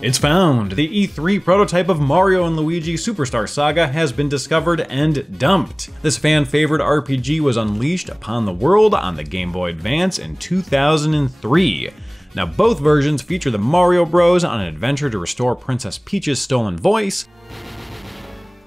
It's found! The E3 prototype of Mario & Luigi Superstar Saga has been discovered and dumped. This fan-favorite RPG was unleashed upon the world on the Game Boy Advance in 2003. Now both versions feature the Mario Bros on an adventure to restore Princess Peach's stolen voice,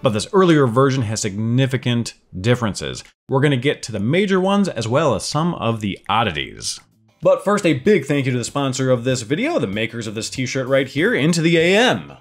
but this earlier version has significant differences. We're going to get to the major ones as well as some of the oddities. But first, a big thank you to the sponsor of this video, the makers of this t-shirt right here, Into the AM.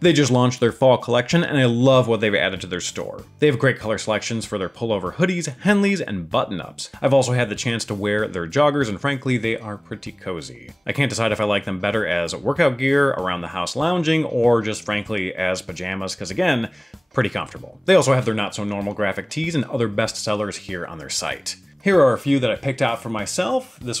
They just launched their fall collection, and I love what they've added to their store. They have great color selections for their pullover hoodies, Henleys, and button-ups. I've also had the chance to wear their joggers, and frankly, they are pretty cozy. I can't decide if I like them better as workout gear, around the house lounging, or just frankly as pajamas, because again, pretty comfortable. They also have their not-so-normal graphic tees and other bestsellers here on their site. Here are a few that I picked out for myself. This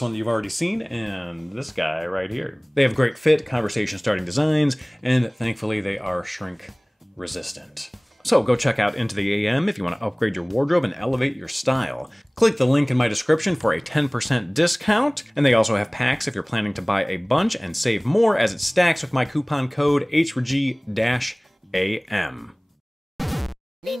one that you've already seen, and this guy right here. They have great fit, conversation starting designs, and thankfully they are shrink resistant. So go check out Into the AM if you want to upgrade your wardrobe and elevate your style. Click the link in my description for a 10% discount, and they also have packs if you're planning to buy a bunch and save more as it stacks with my coupon code H4G-AM.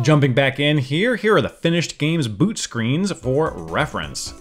Jumping back in here, here are the finished game's boot screens for reference.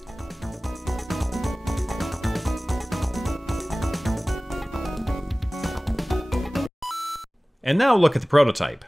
And now look at the prototype.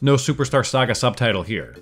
No Superstar Saga subtitle here.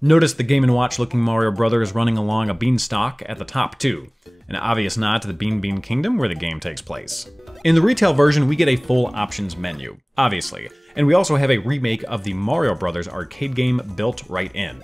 Notice the Game & Watch looking Mario Brothers running along a beanstalk at the top too an obvious nod to the Bean Bean Kingdom where the game takes place. In the retail version, we get a full options menu, obviously, and we also have a remake of the Mario Brothers arcade game built right in.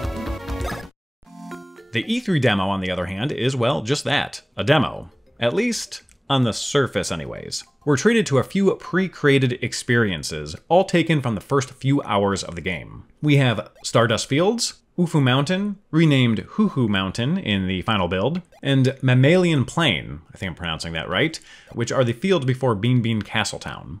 The E3 demo, on the other hand, is, well, just that, a demo. At least, on the surface anyways. We're treated to a few pre-created experiences, all taken from the first few hours of the game. We have Stardust Fields, Ufu Mountain, renamed Huhu Mountain in the final build, and Mamelian Plain, I think I'm pronouncing that right, which are the fields before Bean Bean Castletown.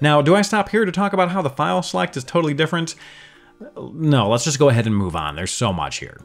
Now, do I stop here to talk about how the file select is totally different? No, let's just go ahead and move on. There's so much here.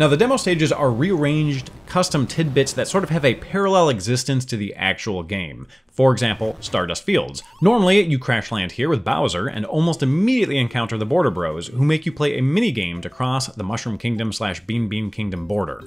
Now the demo stages are rearranged custom tidbits that sort of have a parallel existence to the actual game. For example, Stardust Fields. Normally, you crash land here with Bowser and almost immediately encounter the Border Bros, who make you play a mini-game to cross the Mushroom Kingdom slash Bean Bean Kingdom border.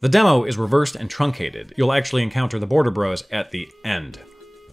The demo is reversed and truncated. You'll actually encounter the Border Bros at the end.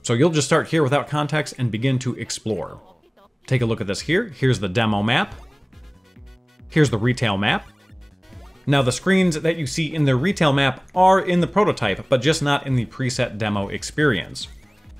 So you'll just start here without context and begin to explore. Take a look at this here. Here's the demo map. Here's the retail map. Now the screens that you see in the retail map are in the prototype, but just not in the preset demo experience.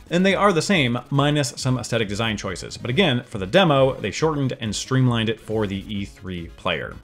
And they are the same, minus some aesthetic design choices. But again, for the demo, they shortened and streamlined it for the E3 player.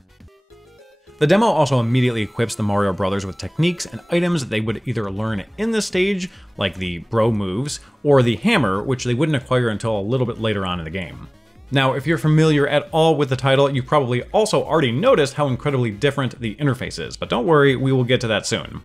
The demo also immediately equips the Mario Brothers with techniques and items that they would either learn in the stage, like the bro moves, or the hammer, which they wouldn't acquire until a little bit later on in the game. Now, if you're familiar at all with the title, you probably also already noticed how incredibly different the interface is, but don't worry, we will get to that soon.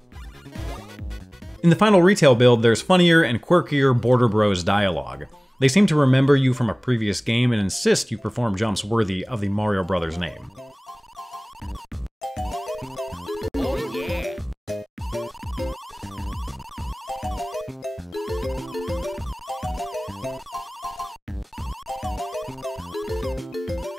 In the final retail build, there's funnier and quirkier Border Bros dialogue. They seem to remember you from a previous game and insist you perform jumps worthy of the Mario Brothers name.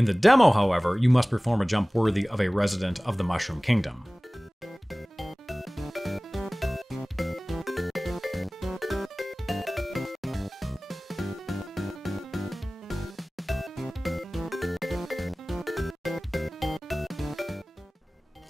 In the demo, however, you must perform a jump worthy of a resident of the Mushroom Kingdom.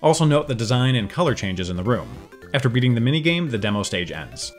Also note the design and color changes in the room. After beating the minigame, the demo stage ends.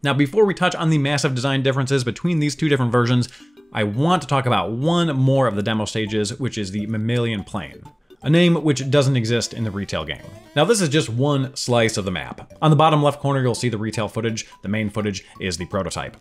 Now, before we touch on the massive design differences between these two different versions, I want to talk about one more of the demo stages, which is the Mamelian Plain, a name which doesn't exist in the retail game. Now this is just one slice of the map. On the bottom left corner you'll see the retail footage, the main footage is the prototype.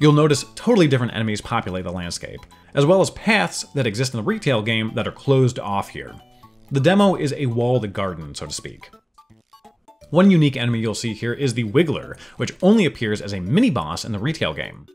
You'll notice totally different enemies populate the landscape, as well as paths that exist in the retail game that are closed off here. The demo is a walled garden, so to speak. One unique enemy you'll see here is the Wiggler, which only appears as a mini-boss in the retail game.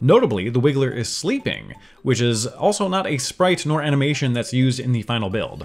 Notably, the Wiggler is sleeping, which is also not a sprite nor animation that's used in the final build.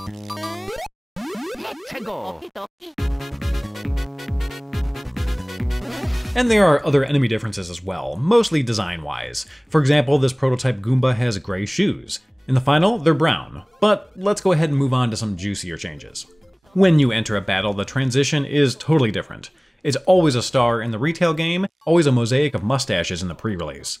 And there are other enemy differences as well, mostly design-wise. For example, this prototype Goomba has gray shoes. In the final, they're brown. But let's go ahead and move on to some juicier changes. When you enter a battle, the transition is totally different. It's always a star in the retail game, always a mosaic of mustaches in the pre-release.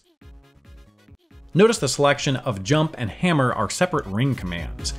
Notice the selection of jump and hammer are separate ring commands.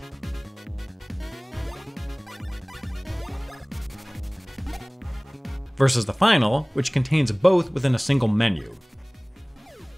Versus the final, which contains both within a single menu.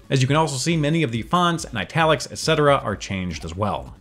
As you can also see, many of the fonts and italics, etc. are changed as well.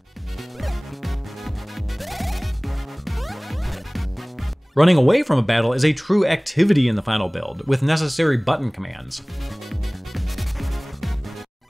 Running away from a battle is a true activity in the final build, with necessary button commands.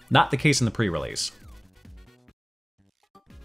Not the case in the pre-release.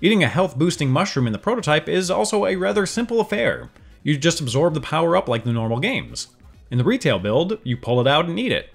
Eating a health boosting mushroom in the prototype is also a rather simple affair. You just absorb the power up like the normal games. In the retail build, you pull it out and eat it.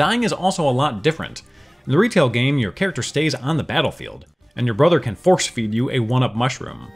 Dying is also a lot different. In the retail game, your character stays on the battlefield, and your brother can force feed you a 1-up mushroom.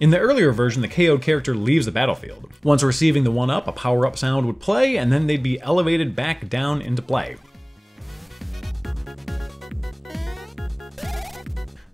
In the earlier version, the KO'd character leaves the battlefield. Once receiving the 1-up, a power-up sound would play, and then they'd be elevated back down into play.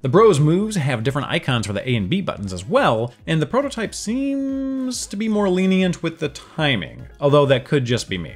The Bros moves have different icons for the A and B buttons as well, and the prototype seems to be more lenient with the timing, although that could just be me.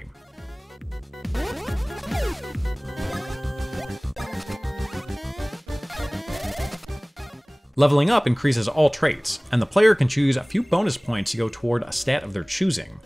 Leveling up increases all traits, and the player can choose a few bonus points to go toward a stat of their choosing.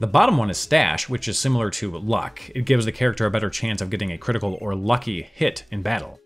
The bottom one is Stash, which is similar to Luck. It gives the character a better chance of getting a critical or lucky hit in battle.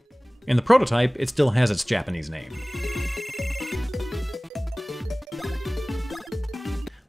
In the prototype, it still has its Japanese name.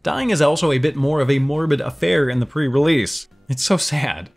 Dying is also a bit more of a morbid affair in the pre-release. It's so sad.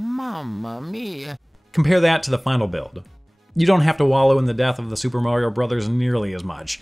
Mamma mia. Compare that to the final build. You don't have to wallow in the death of the Super Mario Brothers nearly as much.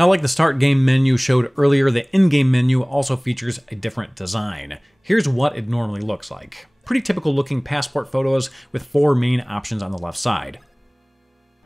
Now like the start game menu showed earlier, the in-game menu also features a different design. Here's what it normally looks like. Pretty typical looking passport photos with four main options on the left side.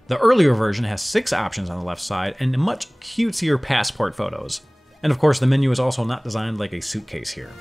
The earlier version has six options on the left side and much cutesier passport photos. And of course the menu is also not designed like a suitcase here.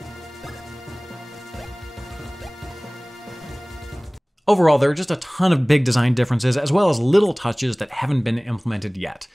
Overall, there are just a ton of big design differences as well as little touches that haven't been implemented yet.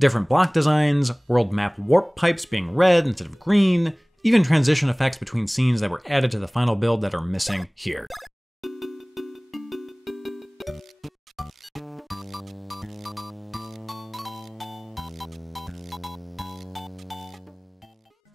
Different block designs, world map warp pipes being red instead of green, even transition effects between scenes that were added to the final build that are missing here.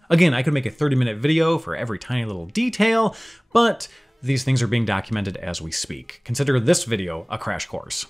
Again, I could make a 30 minute video for every tiny little detail, but these things are being documented as we speak. Consider this video a crash course.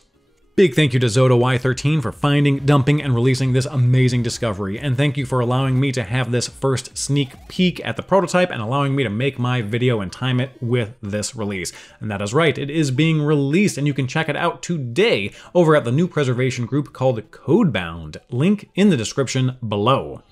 Big thank you to Zoda Y13 for finding, dumping, and releasing this amazing discovery, and thank you for allowing me to have this first sneak peek at the prototype and allowing me to make my video and time it with this release. And that is right, it is being released, and you can check it out today over at the new preservation group called Codebound, link in the description below.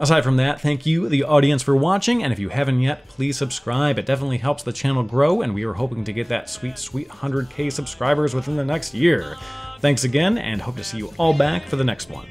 Aside from that, thank you, the audience, for watching, and if you haven't yet, please subscribe. It definitely helps the channel grow, and we are hoping to get that sweet, sweet 100k subscribers within the next year. Thanks again, and hope to see you all back for the next one.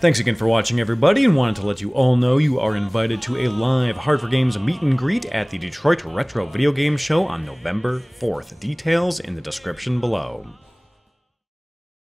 Thanks again for watching, everybody, and wanted to let you all know you are invited to a live Hard for Games meet and greet at the Detroit Retro Video Game Show on November 4th. Details in the description below.